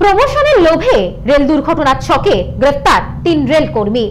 প্রমোশনের লোভে রেল দুর্ঘটনার ছকে গ্রেফতার তিন রেল কর্মী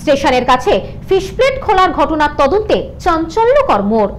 স্টেশনের কাছে ফিশপ্লেট খোলার ঘটনার তদন্তে চাঞ্চল্যকর মোড়।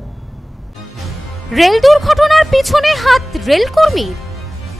রেল দুর্ঘটনার পিছনে হাত রেলকর্মীর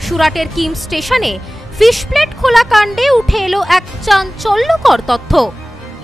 সুরাটের কিম স্টেশনে ফিশপ্লেট খোলা কাণ্ডে উঠে এলো এক চাঞ্চল্যকর তথ্য।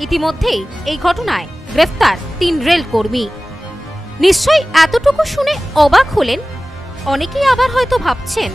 ইতিমধ্যেই এই ঘটনায় গ্রেফতার তিন রেল কর্মী নিশ্চয়ই এতটুকু শুনে অবাক হলেন? অনেকেই আবার হয়তো ভাবছেন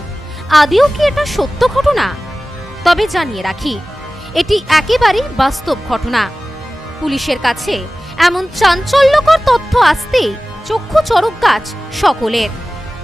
আদিও কি এটা সত্য ঘটনা? তবে জানিয়ে রাখি, এটি একেবারেই বাস্তব ঘটনা। পুলিশের কাছে এমন চাঞ্চল্যকর তথ্য আসতেই চক্ষু চরক গাছ সকলের।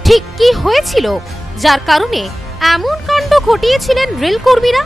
ঠিক কি হয়েছিল, যার কারণে এমন কাণ্ড ঘটিয়েছিলেন রেলকর্মীরা?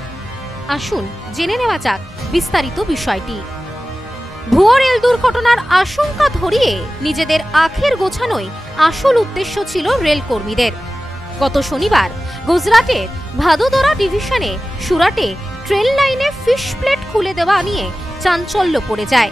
আসুন জেনে নেওয়া যাক বিস্তারিত বিষয়টি। ভুয়ো রেল দুর্ঘটনার আশঙ্কা ধরিয়ে নিজেদের আখের গোছানোই আসল উদ্দেশ্য ছিল রেলকর্মীদের। গত শনিবার গুজরাটের ভাদোদরা ডিভিশনে সুরাটে ট্রেন লাইনে ফিশ প্লেট খুলে দেওয়া নিয়ে চাঞ্চল্য পড়ে যায়।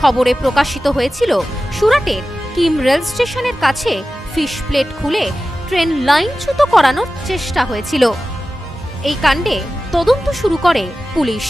খবরে প্রকাশিত হয়েছিল সুরাটের কিম রেল স্টেশনের কাছে ফিশ প্লেট খুলে ট্রেন লাইনচ্যুত করানোর চেষ্টা হয়েছিল। এই কাণ্ডে তদন্ত শুরু করে পুলিশ।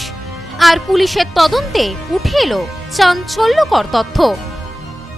আর পুলিশের তদন্তে উঠে এলো চাঞ্চল্যকর তথ্য।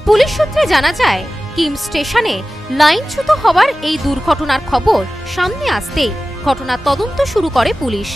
পুলিশ সূত্রে জানা যায় কিম স্টেশনে লাইনচ্যুত হওয়ার এই দুর্ঘটনার খবর সামনে আসতে ঘটনার তদন্ত শুরু করে পুলিশ।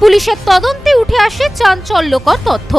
পুলিশের তদন্তে উঠে আসে চাঞ্চল্যকর তথ্য,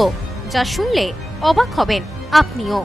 যা শুনলে অবাক হবেন আপনিও।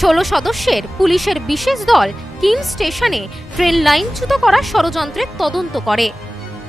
ষোলো সদস্যের পুলিশের বিশেষ দল কিম স্টেশনে ট্রেন লাইনচ্যুত করার ষড়যন্ত্রের তদন্ত করে।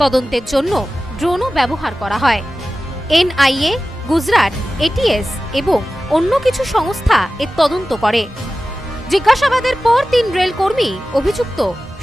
তদন্তের জন্য ড্রোনও ব্যবহার করা হয়। এনআইএ, গুজরাট, এটিএস এবং অন্য কিছু সংস্থা এর তদন্ত করে। জিজ্ঞাসাবাদের পর তিন রেলকর্মী অভিযুক্ত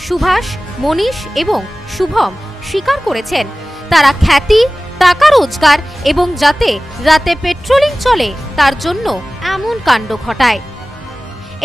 সুভাষ, মনীষ এবং শুভম স্বীকার করেছেন। তারা খ্যাতি, টাকা রোজগার এবং যাতে রাতে পেট্রোলিং চলে, তার জন্য এমন কাণ্ড ঘটায়।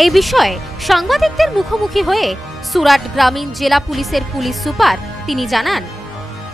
এই বিষয়ে সাংবাদিকদের মুখোমুখি হয়ে সুরাট গ্রামীণ জেলা পুলিশের পুলিশ সুপার তিনি জানান,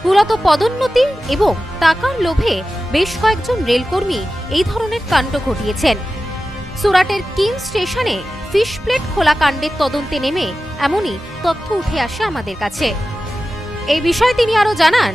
মূলত পদোন্নতি এবং টাকার লোভে বেশ কয়েকজন রেলকর্মী এই ধরনের কাণ্ড ঘটিয়েছেন। সুরাটের কিং স্টেশনে ফিশ প্লেট খোলা কাণ্ডের তদন্তে নেমে এমনই তথ্য উঠে আসে আমাদের কাছে এই বিষয়ে তিনি আরো জানান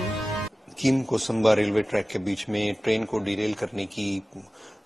कीम कोसंबा रेलवे ट्रैक के बीच में ट्रेन को डिरेल करने की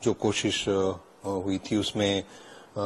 जो कोशिश अ, हुई थी उसमें अ,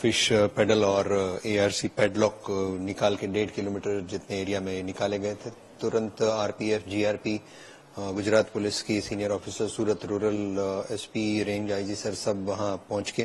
फिश पेडल और एआरसी पेडलॉक अ, निकाल के डेढ़ किलोमीटर जितने एरिया में निकाले गए थे तुरंत आरपीएफ जीआरपी गुजरात पुलिस की senior officer Surat rural SP range IG sir सब वहां पहुंच के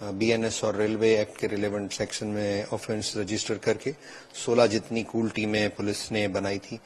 बीएनएस और रेलवे एक्ट के रिलेवेंट सेक्शन में ऑफेंस रजिस्टर करके 16 जितनी कूल टीमें पुलिस ने बनाई थी।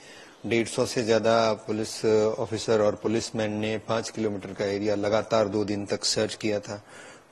डेढ़ सौ से ज़्यादा पुलिस ऑफिसर और पुलिसमैन ने पाँच किलोमीटर का एरिया लगातार दो दिन तक सर्च किया था।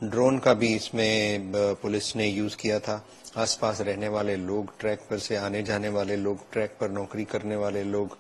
ड्रोन का भी इसमें पुलिस ने यूज़ किया था। आसपास रहने वाले लोग, ट्रैक पर से आने जाने वाले लोग, ट्रैक पर नौकरी करने वाले लोग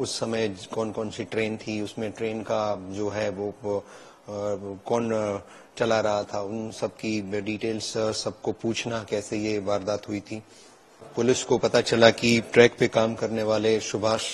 उस समय कौन कौन सी ट्रेन थी, उसमें ट्रेन का जो है वो कौन चला रहा था, उन सब की डिटेल्स सबको पूछना कैसे ये वारदात हुई थी। पुलिस को पता चला कि ट्रैक पे काम करने वाले सुभाष,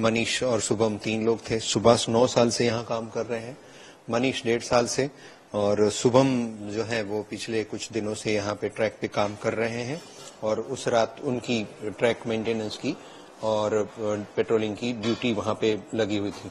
मनीष और शुभम तीन लोग थे। सुभाष नौ साल से यहाँ काम कर रहे हैं, मनीष डेढ़ साल से। और शुभम जो है, वो पिछले कुछ दिनों से यहाँ पे ट्रैक पे काम कर रहे हैं और उस रात उनकी ट्रैक मेंटेनेंस की और पेट्रोलिंग की ड्यूटी वहाँ पे लगी हुई थी।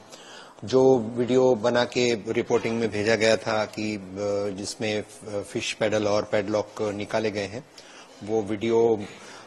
जो वीडियो बना के रिपोर्टिंग में भेजा गया था कि जिसमें फ़िश पेडल और पैडलॉक निकाले गए हैं, वो वीडियो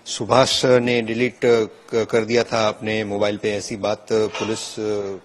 सुभाष ने डिलीट कर दिया था अपने मोबाइल पे। ऐसी बात पुलिस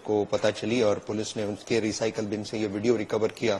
को पता चली और पुलिस ने उसके रिसाइकल बिन से ये वीडियो रिकवर किया।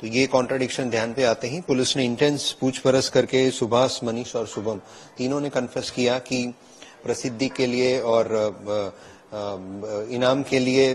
तो ये कॉन्ट्राडिक्शन ध्यान पे आते ही पुलिस ने इंटेंस पूछपरछ करके सुभाष, मनीष और शुभम तीनों ने कन्फेस किया कि प्रसिद्धि के लिए और इनाम के लिए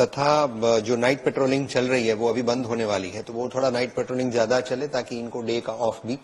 तथा ब- जो नाइट पेट्रोलिंग चल रही है वो अभी बंद होने वाली है तो वो थोड़ा नाइट पेट्रोलिंग ज्यादा चले ताकि इनको डे का ऑफ भी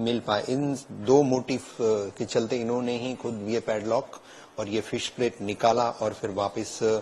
मिल पाए इन दो मोटिव अ, के चलते इन्होंने ही खुद ये पैडलॉक और ये फिश प्लेट निकाला और फिर वापस अ,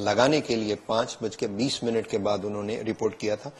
लगाने के लिए पांच बज के बीस मिनट के बाद उन्होंने रिपोर्ट किया था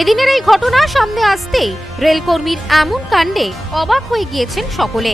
এদিনের এই ঘটনা সামনে আসতেই রেলকর্মীর এমন কাণ্ডে অবাক হয়ে গিয়েছেন সকলে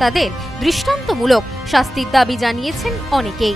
তাদের দৃষ্টান্তমূলক শাস্তির দাবি জানিয়েছেন অনেকেই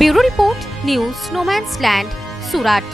bureau report news snowman's land Surat.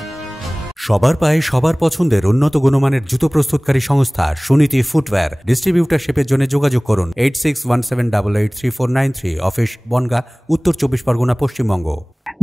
সবার পায়ে সবার পছন্দের উন্নত গুণমানের জুতো প্রস্তুতকারী সংস্থা সুনীতি ফুটওয়্যার ডিস্ট্রিবিউটারশিপের জন্য যোগাযোগ করুন eight six one seven double eight three four nine three office Bongaon উত্তর চব্বিশ পরগনা পশ্চিমবঙ্গ।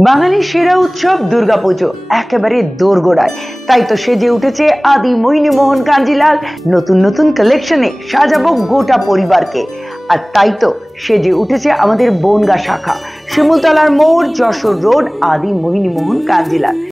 বাঙালির সেরা উৎসব দুর্গাপুজো একেবারে দোরগোড়ায়। তাই তো সেজে উঠেছে আদি মোহিনী মোহন কাঞ্জিলাল। নতুন নতুন কালেকশনে সাজাবো গোটা পরিবারকে। আর তাই তো সেজে উঠেছে আমাদের বনগা শাখা। শিমুলতলার মোড়, যশোর রোড আদি মোহিনী মোহন কাঞ্জিলাল।